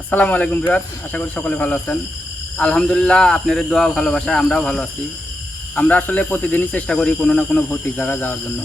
আসসালামু আলাইকুম বিরাট আশা করি সকলে ভালো আছেন। আলহামদুলিল্লাহ আপনাদের দোয়া ভালোবাসা, আমরাও ভালো আছি। আমরা আসলে প্রতিদিনই চেষ্টা করি কোনো না কোনো ভৌতিক জায়গায় যাওয়ার জন্য।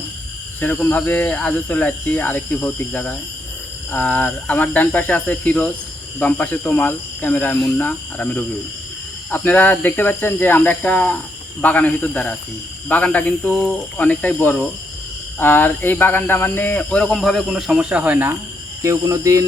সেরকমভাবে আজও চলে যাচ্ছি আরেকটি ভৌতিক জায়গায়। আর আমার ডান পাশে আছে ফিরোজ, বাম পাশে তোমাল, ক্যামেরায় মুন্না আর আমি রবিউল। আপনারা দেখতে পাচ্ছেন যে আমরা একটা বাগানের ভিতর দ্বারা আছি। বাগানটা কিন্তু অনেকটাই বড়। আর এই বাগানটা মানে ওরকমভাবে কোনো সমস্যা হয় না। কেউ কোনো দিন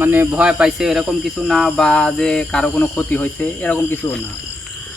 মানে ভয় পাইছে, এরকম কিছু না বা যে কারও কোনো ক্ষতি হয়েছে, এরকম কিছুও না।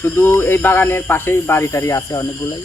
শুধু এই বাগানের পাশেই বাড়ি টাড়ি আছে অনেকগুলোই।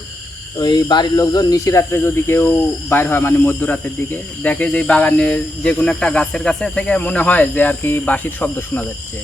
ওই বাড়ির লোকজন নিশিরাত্রে যদি কেউ বাইর হয় মানে মধ্যরাতের দিকে, দেখে যে বাগানের যে কোনো একটা গাছের কাছে থেকে মনে হয় যে আর কি বাঁশির শব্দ শোনা যাচ্ছে।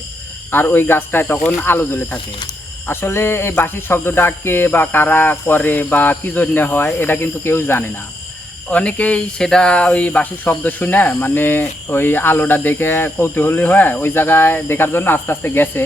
আর ওই গাছটায় তখন আলো জ্বলে থাকে। আসলে এই বাঁশির শব্দটা কে বা কারা করে বা কী জন্য হয়, এটা কিন্তু কেউ জানে না। অনেকেই সেটা ওই বাঁশির শব্দ শুনে মানে ওই আলোটা দেখে কৌতূহলী হয় ওই জায়গায় দেখার জন্য আস্তে আস্তে গেছে।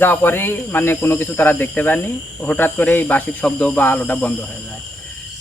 যাওয়ার পরেই মানে কোনো কিছু তারা দেখতে পায়নি। হঠাৎ করে এই বাঁশির শব্দ বা আলোটা বন্ধ হয়ে যায়।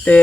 তো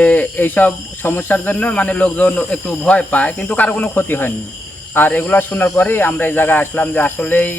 এইসব সমস্যার জন্য মানে লোকজন একটু ভয় পায়, কিন্তু কারও কোনো ক্ষতি হয়নি। আর এগুলো শোনার পরেই আমরা এই জায়গায় আসলাম যে আসলেই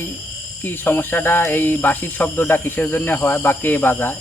কি সমস্যাটা, এই বাঁশির শব্দটা কিসের জন্য হয় বা কে বাজায়,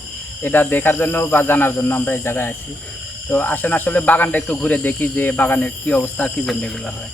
এটা দেখার জন্য বা জানার জন্য আমরা এই জায়গায় আছি তো আসেন আসলে বাগানটা একটু ঘুরে দেখি যে বাগানের কি অবস্থা, কি জন্য এগুলো হয়।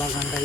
বাগানটা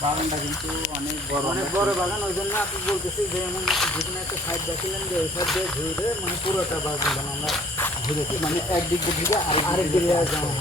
কিন্তু অনেক বড় অনেক বড় বাগান ওই জন্য আপনি বলতেছি যে এমন যেখানে একটা সাইড দেখিলেন যে ওই সাইড দিয়ে ঘুরে মানে পুরোটা বাগান আমরা ঘুরেছি মানে একদিক থেকে আরেক আরেক দিকে যেমন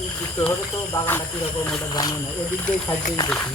নির্দিষ্টভাবে তো বাগানটা কীরকম ওটা জানি না। এদিক দিয়ে সাইড দিয়ে দেখি।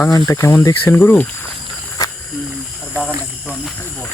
বাগানটা কেমন দেখছেন গুরু? আর বাগানটা কিন্তু অনেকটাই বড়।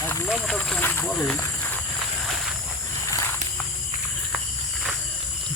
গাছগুলো মোটামুটি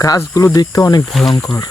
গাছগুলো দেখতে অনেক ভয়ঙ্কর।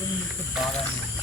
বাগান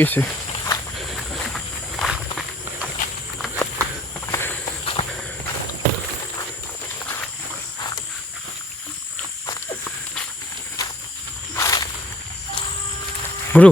হয়েছে গুরু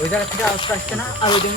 ওই জায়গা থেকে আওয়াজটা আসছে না আলো দিন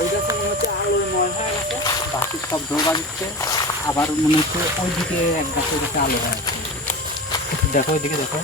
ওই গাছে মনে হচ্ছে আলোয় ময় হয়ে গেছে বাকি শব্দ বাজছে আবার মনে হচ্ছে ওই দিকে এক দিকে আলো আছে দেখো ওইদিকে দেখো।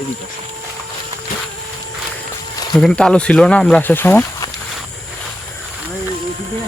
এদিকে ওখানে তো আলো ছিল না আমরা আসার সময়। ওই ওইদিকে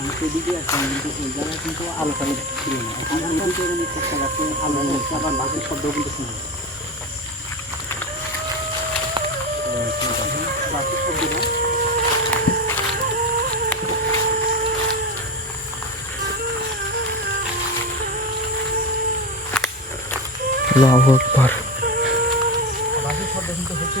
কিন্তু মানে হচ্ছে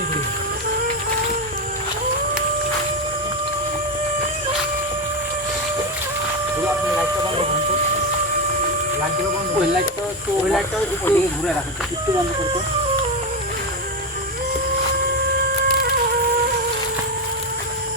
ওই লাইটটা তো ওই লাইটটা ওইদিকে ঘুরে রাখো একটু বন্ধ করতো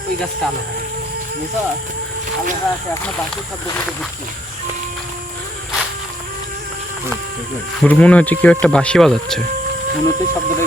ওই গাছটা আলো হয়। বুঝছ? আলো হয় আছে এখনও বাকি শব্দ কিন্তু মনে হচ্ছে কেউ একটা বাঁশি বাজাচ্ছে। হচ্ছে শব্দটা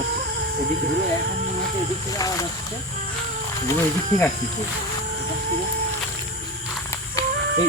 আসছে। এদিকে ঘুরে এখন মনে হচ্ছে এদিক থেকে আওয়াজ আসছে। এগুলো এদিক থেকে। এই।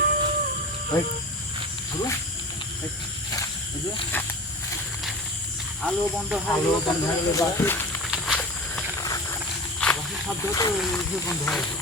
আলো বন্ধ হয় আলো বন্ধ হয়ে। গেলে। বাকি বাকি শব্দ তো বন্ধ হয়ে গেছে এদিকে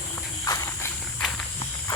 আসুন তারপরে এদিকে এই পাশে আসুন এই পাশে আসুন এই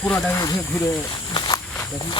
পুরোটা ঘুরে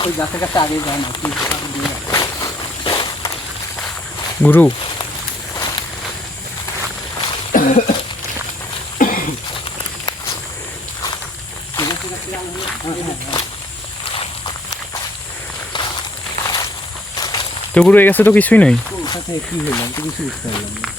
ওই গাছের কাছে আগে যায় না। গুরু। তো গুরু এই গাছে তো কিছুই নাই। তো ওটাতে কি হলো? আমি তো কিছু বুঝতে পারলাম না।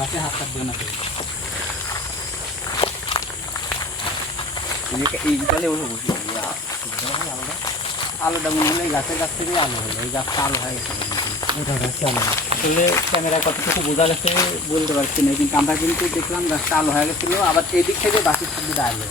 গাছে হাত কাটবে না। আলোটা মনে হলো এই গাছের গাছ থেকে আলো হলো এই গাছটা আলো হয়ে গেছে। আসলে ক্যামেরা কতটুকু বোঝা গেছে বলতে পারছি না কিন্তু আমরা কিন্তু দেখলাম গাছটা আলো হয়ে গেছিল আবার থেকে বাকি সুবিধা আলো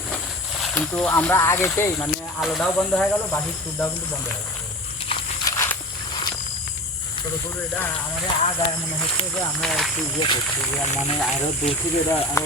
কিন্তু আমরা আগেতেই মানে আলোটাও বন্ধ হয়ে গেল বাকি সুবিধাও কিন্তু বন্ধ হয়ে গেল তবে গরু এটা আমাদের আগায় মনে হচ্ছে যে আমরা একটু ইয়ে করছি মানে আরও দূর থেকে এটা আরও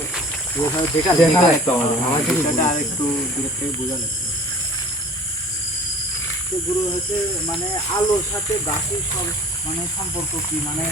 দেখা দেখা লাগতো আমাদের আমার বিষয়টা আর একটু দূরের থেকে বোঝা লাগছে গুরু হচ্ছে মানে আলোর সাথে গাছের সব মানে সম্পর্ক কি? মানে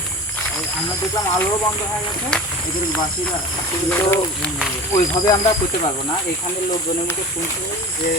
আমরা দেখলাম আলো বন্ধ হয়ে গেছে এদের বাসিরা ওইভাবে আমরা করতে পারব না। এখানে লোকজনের মুখে শুনছি যে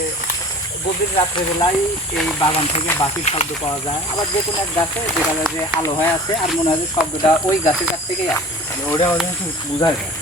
গভীর রাত্রেবেলায় এই বাগান থেকে বাকির শব্দ পাওয়া যায়। আবার যে কোনো এক গাছে দেখা যায় যে আলো হয়ে আছে আর মনে হয় যে শব্দটা ওই গাছের কাছ থেকেই আসে। ওটা ওদের বোঝায় যায়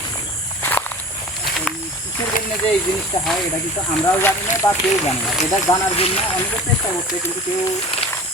কিসের জন্য যে এই জিনিসটা হয় এটা কিন্তু আমরাও জানি না বা কেউ জানে না। এটা জানার জন্য অনেকে চেষ্টা করছে কিন্তু কেউ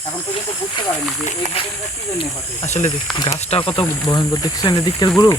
এখন পর্যন্ত বুঝতে পারেনি যে এই ঘটনাটা কী জন্য ঘটে। আসলে দেখ গাছটা কত ভয়ঙ্কর। দেখছেন এদিকের গুরু?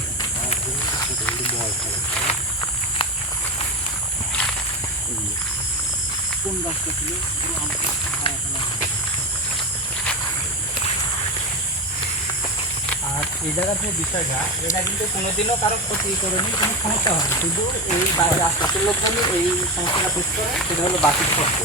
আর এই জায়গার যে বিষয়টা এটা কিন্তু কোনোদিনও কারও ক্ষতি করেনি কোনো সমস্যা হয়নি। শুধু এই আশপাশের লোকজনই এই সমস্যাটা ফেস করে সেটা হলো বাকির শব্দ।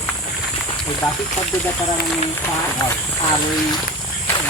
ওই বাকির শব্দ দেখার মানে হয় আর ওই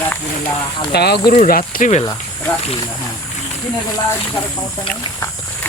রাত্রিবেলা গুরু রাত্রিবেলা? রাত্রিবেলা হ্যাঁ। দিনের বেলা কারও সমস্যা নেই।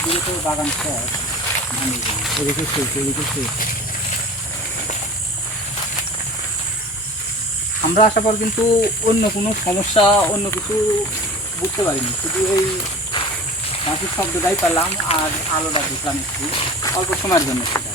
যেহেতু বাগান শেষ মানে এদিকে শেষ এদিকে শেষ আমরা আসার পর কিন্তু অন্য কোনো সমস্যা, অন্য কিছু বুঝতে পারিনি। শুধু ওই বাকির শব্দটাই পেলাম আর আলোটা দেখলাম একটু অল্প সময়ের জন্য সেটাই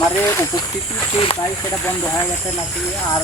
আমারে উপস্থিতি যে পাই সেটা বন্ধ হয়ে গেছে নাকি আর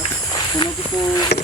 কোনো কিছু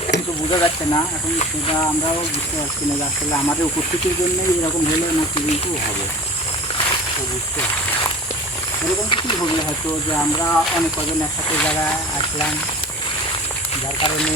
কিন্তু বোঝা যাচ্ছে না। এখন সেটা আমরাও বুঝতে পারছি না আসলে আমাদের উপস্থিতির জন্যই এরকম হলে নাকি কিন্তু হবে। বুঝতে এরকম কিছু হবে হয়তো যে আমরা অনেক কজন একসাথে জায়গায় আসলাম যার কারণে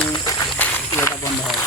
এটা বন্ধ হয়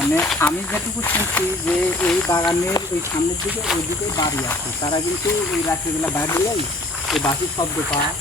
মানে আমি যেটুকু শুনছি যে এই বাগানের ওই সামনের দিকে, ওইদিকে বাড়ি আছে। তারা কিন্তু ওই রাত্রিবেলা বাইরে দিলেই এই বাসির শব্দ পায়।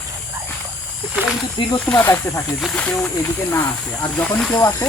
সেটা কিন্তু দীর্ঘ সময় বাঁচতে থাকে, যদি কেউ এদিকে না আসে। আর যখনই কেউ আসে,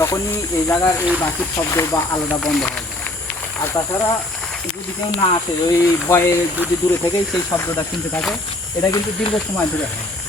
তখনই এই জায়গার এই বাসির শব্দ বা আলাদা বন্ধ হয়ে যায়। আর তাছাড়া যদি কেউ না আসে, ওই ভয়ে যদি দূরে থেকেই সেই শব্দটা শুনতে থাকে, এটা কিন্তু দীর্ঘ সময় ধরে হয়।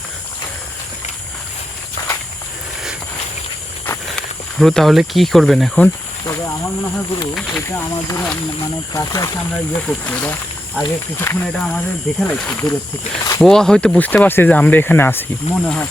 গুরু তাহলে কি করবেন এখন? তবে আমার মনে হয় গুরু এটা আমাদের মানে কাছে আছে আমরা ইয়ে করছি এটা আগে কিছুক্ষণ এটা আমাদের দেখে লাগছে দূরের থেকে। ও হয়তো বুঝতে পারছে যে আমরা এখানে আসি মনে হয়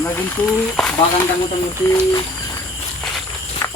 আমরা কিন্তু বাগানটা মোটামুটি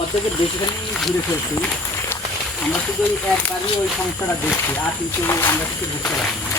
অর্ধেকের বেশিখানি ঘুরে ফেলছি। আমরা শুধু ওই একবারই ওই সমস্যাটা দেখছি, আর কিন্তু আমরা কিছু বুঝতে পারি না।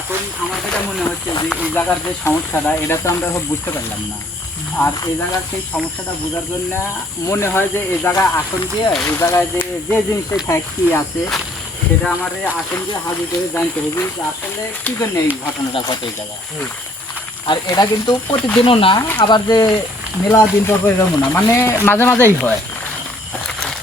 এখন আমার যেটা মনে হচ্ছে যে এই জায়গার যে সমস্যাটা, এটা তো আমরা বুঝতে পারলাম না। আর এই জায়গার সেই সমস্যাটা বোঝার জন্য মনে হয় যে এই জায়গা আসন দিয়ে, এই জায়গায় যে যে জিনিসটা থাকে, কি আছে সেটা আমার দিয়ে হাজির করে জানতে হবে যে আসলে কী জন্য এই ঘটনাটা ঘটে এই জায়গায়। আর এটা কিন্তু প্রতিদিনও না আবার যে মেলা দিন পর পর এরকমও না মানে মাঝে মাঝেই হয়।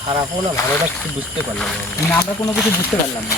খারাপও না ভালোটা কিছু বুঝতে পারলাম না আমরা কোনো কিছু বুঝতে পারলাম না।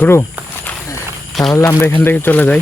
গুরু তাহলে আমরা এখান থেকে চলে যাই।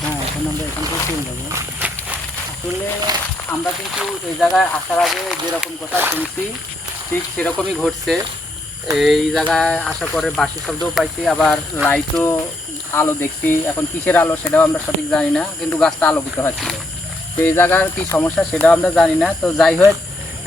হ্যাঁ এখন আমরা এখান থেকে চলে যাব। আমরা কিন্তু এই জায়গায় আসার আগে যেরকম কথা শুনছি, ঠিক সেরকমই ঘটছে। এই জায়গায় আসার পরে বাসি শব্দও পাইছি, আবার লাইটও, আলো দেখছি। এখন কিসের আলো সেটাও আমরা সঠিক জানি না, কিন্তু গাছটা আলোকিত হয়েছিল। তো এই জায়গার কি সমস্যা সেটাও আমরা জানি না। তো যাই হোক,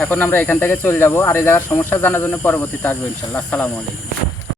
এখন আমরা এখান থেকে চলে যাব। আর এই জায়গার সমস্যা জানার জন্য পরবর্তীতে আসব ইনশাল্লাহ। আসসালামু আলাইকুম।